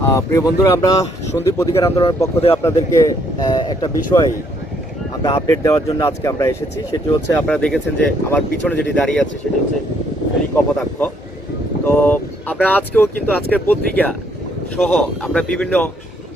প্রিয় বন্ধুরা, আমরা সন্দীপ অধিকার আন্দোলনের পক্ষ থেকে আপনাদেরকে একটা বিষয় আমরা আপডেট দেওয়ার জন্য আজকে আমরা এসেছি। সেটি হচ্ছে, আপনারা দেখেছেন যে আমার পিছনে যেটি দাঁড়িয়ে আছে, সেটি হচ্ছে ফেরি কপোতাক্ষ। তো আমরা আজকেও কিন্তু আজকের পত্রিকা সহ আমরা বিভিন্ন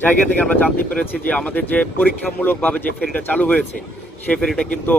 জায়গা থেকে আমরা জানতে পেরেছি যে আমাদের যে পরীক্ষামূলকভাবে যে ফেরিটা চালু হয়েছে, সেই ফেরিটা কিন্তু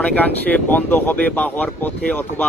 অনেকাংশে বন্ধ হবে বা হওয়ার পথে অথবা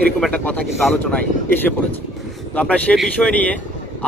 এরকম একটা কথা কিন্তু আলোচনায় এসে পড়েছে। তো আমরা সে বিষয় নিয়ে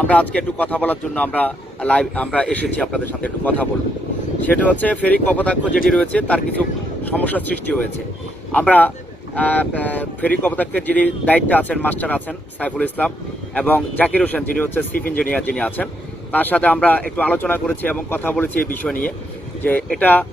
আমরা আজকে একটু কথা বলার জন্য আমরা লাইভ আমরা এসেছি আপনাদের সাথে একটু কথা বলব। সেটা হচ্ছে ফেরি কপোতাক্ষ যেটি রয়েছে তার কিছু সমস্যার সৃষ্টি হয়েছে। আমরা আহ, আহ, ফেরি কপোতাক্ষের যিনি দায়িত্বে আছেন মাস্টার আছেন সাইফুল ইসলাম এবং জাকির হোসেন যিনি হচ্ছে চিফ ইঞ্জিনিয়ার যিনি আছেন তার সাথে আমরা একটু আলোচনা করেছি এবং কথা বলেছি এই বিষয় নিয়ে যে এটা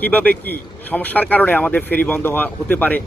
কীভাবে কি সমস্যার কারণে আমাদের ফেরি বন্ধ হতে পারে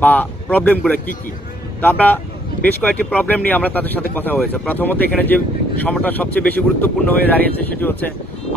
বা প্রবলেমগুলো কি কি। তো আমরা বেশ কয়েকটি প্রবলেম নিয়ে আমরা তাদের সাথে কথা হয়েছে। প্রথমত এখানে যে সমস্যা সবচেয়ে বেশি গুরুত্বপূর্ণ হয়ে দাঁড়িয়েছে সেটি হচ্ছে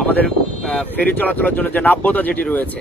আমাদের ফেরি চলাচলের জন্য যে নাব্যতা যেটি রয়েছে,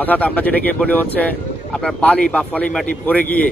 অর্থাৎ আমরা যেটাকে বলি হচ্ছে আপনার বালি বা ফলি মাটি ভরে গিয়ে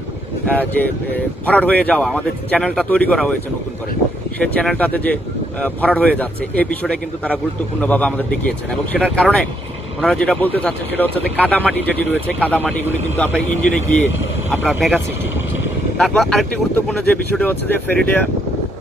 যে ভরাট হয়ে যাওয়া, আমাদের চ্যানেলটা তৈরি করা হয়েছে নতুন করে। সেই চ্যানেলটাতে যে ভরাট হয়ে যাচ্ছে, এই বিষয়টা কিন্তু তারা গুরুত্বপূর্ণভাবে আমাদের দেখিয়েছেন এবং সেটার কারণে ওনারা যেটা বলতে চাচ্ছেন সেটা হচ্ছে যে কাদামাটি যেটি রয়েছে কাদামাটিগুলি কিন্তু আপনার ইঞ্জিনে গিয়ে আপনার ব্যাঘাত সৃষ্টি তারপর আরেকটি গুরুত্বপূর্ণ যে বিষয়টি হচ্ছে যে ফেরিটা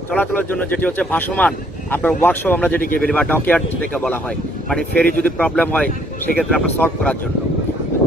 চলাচলের জন্য যেটি হচ্ছে ভাসমান, আপনার ওয়ার্কশপ আমরা যেটিকে বলি বা ডকইয়ার্ড যেটাকে বলা হয় মানে ফেরি যদি প্রবলেম হয়, সেক্ষেত্রে আপনার সলভ করার জন্য।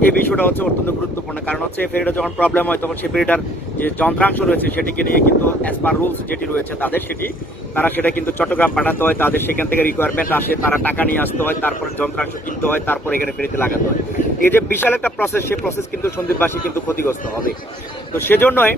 এই বিষয়টা হচ্ছে অত্যন্ত গুরুত্বপূর্ণ, কারণ হচ্ছে এই ফেরিটা যখন প্রবলেম হয়, তখন সেই ফেরিটার যে যন্ত্রাংশ রয়েছে, সেটিকে নিয়ে কিন্তু অ্যাজ পার রুলস যেটি রয়েছে তাদের, সেটি তারা সেটা কিন্তু চট্টগ্রাম পাঠাতে হয়, তাদের সেখান থেকে রিকোয়ারমেন্ট আসে, তারা টাকা নিয়ে আসতে হয়, তারপরে যন্ত্রাংশ কিনতে হয়, তারপরে এখানে ফেরিতে লাগাতে হয়। এই যে বিশাল একটা প্রসেস সেই প্রসেস কিন্তু সন্দীপবাসী কিন্তু ক্ষতিগ্রস্ত হবে। তো সেজন্যই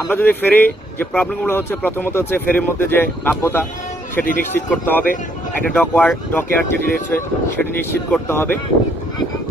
আমরা যদি ফেরি, যে প্রবলেমগুলো হচ্ছে, প্রথমত হচ্ছে ফেরির মধ্যে যে নাব্যতা, সেটি নিশ্চিত করতে হবে। একটা ডকওয়ার ডকয়ার্ড যেটি রয়েছে, সেটি নিশ্চিত করতে হবে।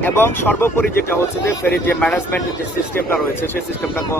এবং সর্বোপরি যেটা হচ্ছে যে ফেরির যে ম্যানেজমেন্টের যে সিস্টেমটা রয়েছে, সেই সিস্টেমটাকে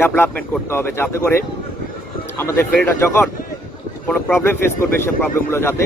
ডেভেলপমেন্ট করতে হবে, যাতে করে আমাদের ফেরিটা যখন কোনো প্রবলেম ফেস করবে সে প্রবলেমগুলো যাতে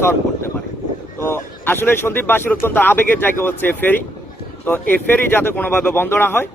সলভ করতে পারে। তো আসলে সন্দীপবাসীর অত্যন্ত আবেগের জায়গা হচ্ছে ফেরি। তো এই ফেরি যাতে কোনোভাবে বন্ধ না হয়।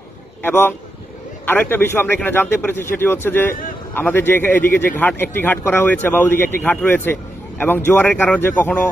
এবং আরেকটা বিষয় আমরা এখানে জানতে পেরেছি, সেটি হচ্ছে যে আমাদের যে এদিকে যে ঘাট, একটি ঘাট করা হয়েছে বা ওদিকে একটি ঘাট রয়েছে, এবং জোয়ারের কারণে যে কখনো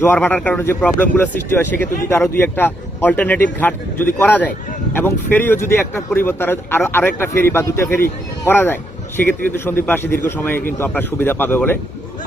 জোয়ার ভাটার কারণে যে প্রবলেমগুলো সৃষ্টি হয়, সেক্ষেত্রে যদি আরও দুই একটা অল্টারনেটিভ ঘাট যদি করা যায়, এবং ফেরিও যদি একটা পরিবর্তে আরও আরও আরও একটা ফেরি বা দুটা ফেরি করা যায়, সেক্ষেত্রে কিন্তু সন্দীপবাসী দীর্ঘ সময়ে কিন্তু আপনার সুবিধা পাবে বলে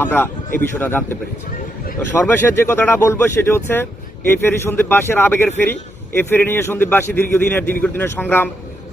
আমরা এই বিষয়টা জানতে পেরেছি। তো সর্বশেষ যে কথাটা বলব, সেটি হচ্ছে, এই ফেরি সন্দীপবাসীর আবেগের ফেরি এই ফেরি নিয়ে সন্দীপবাসী দীর্ঘদিনের দীর্ঘদিনের সংগ্রাম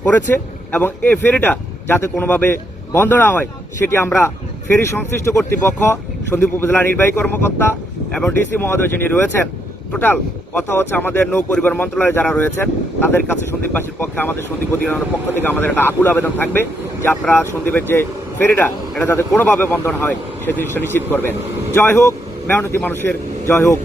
করেছে এবং এ ফেরিটা যাতে কোনোভাবে বন্ধ না হয়, সেটি আমরা ফেরি সংশ্লিষ্ট কর্তৃপক্ষ, সন্দীপ উপজেলা নির্বাহী কর্মকর্তা এবং ডিসি মহোদয় যিনি রয়েছেন, টোটাল কথা হচ্ছে আমাদের নৌ পরিবহন মন্ত্রণালয়ে যারা রয়েছেন, তাদের কাছে সন্দীপবাসীর পক্ষে আমাদের সন্দীপ অধিকারের পক্ষ থেকে আমাদের একটা আকুল আবেদন থাকবে যে আপনারা সন্দীপের যে ফেরিটা, এটা যাতে কোনোভাবে বন্ধ না হয়, সে জিনিসটা নিশ্চিত করবেন। জয় হোক, মেহনতি মানুষের জয় হোক,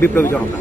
বিপ্লবী জনতা।